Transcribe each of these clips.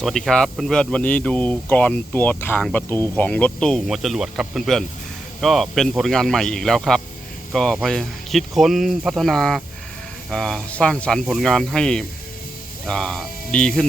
สวัสดีครับเพื่อนๆวันนี้ดูกรตัวทางประตูของรถตู้หัวจรวดครับเพื่อนๆก็เป็นผลงานใหม่อีกแล้วครับ ก็พยคิดค้นพัฒนาสร้างสรรค์ผลงานให้ดีขึ้น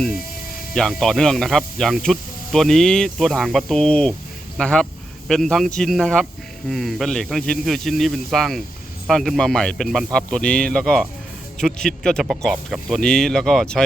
อย่างต่อเนื่องนะครับ อย่างชุดตัวนี้ตัวทางประตูนะครับ เป็นทั้งชิ้นนะครับเป็นเหล็กทั้งชิ้นคือชิ้นนี้เป็นสร้างสร้างขึ้นมาใหม่ เป็นบรรพับตัวนี้ แล้วก็ชุดคิดก็จะประกอบกับตัวนี้แล้วก็ใช้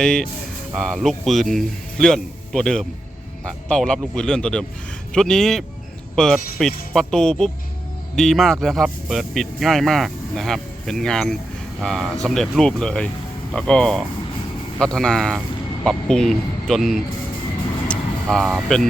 ลูกปืนเลื่อนตัวเดิมนะเต้ารับลูกปืนเลื่อนตัวเดิม ชุดนี้เปิดปิดประตูปุ๊บดีมากนะครับ เปิดปิดง่ายมากนะครับ เป็นงานาสำเร็จรูปเลย แล้วก็พัฒนาปรับปรุงจนเป็น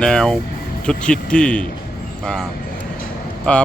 แนวชุดคิดที่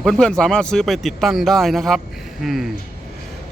เพื่อนๆสามารถซื้อไปติดตั้งได้นะครับอืม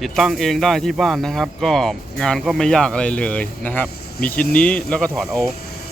ติดตั้งเองได้ที่บ้านนะครับ ก็งานก็ไม่ยากอะไรเลยนะครับ มีชิ้นนี้แล้วก็ถอดเอา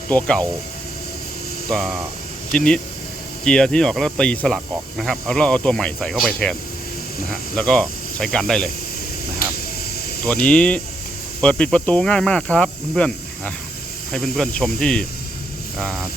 ตัวเก่าตัวชิ้นนี้เกียร์ที่ออกแล้วตีสลักออกนะครับแล้วเราเอาตัวใหม่ใส่เข้าไปแทนนะฮะแล้วก็ใช้การได้เลยนะครับ ตัวนี้เปิดปิดประตูง่ายมากครับเพื่อนๆให้เพื่อนๆชมที่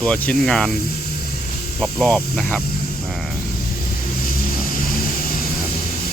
ตัวชิ้นงานรอบๆนะครับ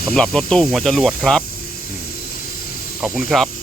สำหรับรถตู้หัวจรวดครับ ขอบคุณครับ